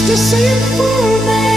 just the same for me.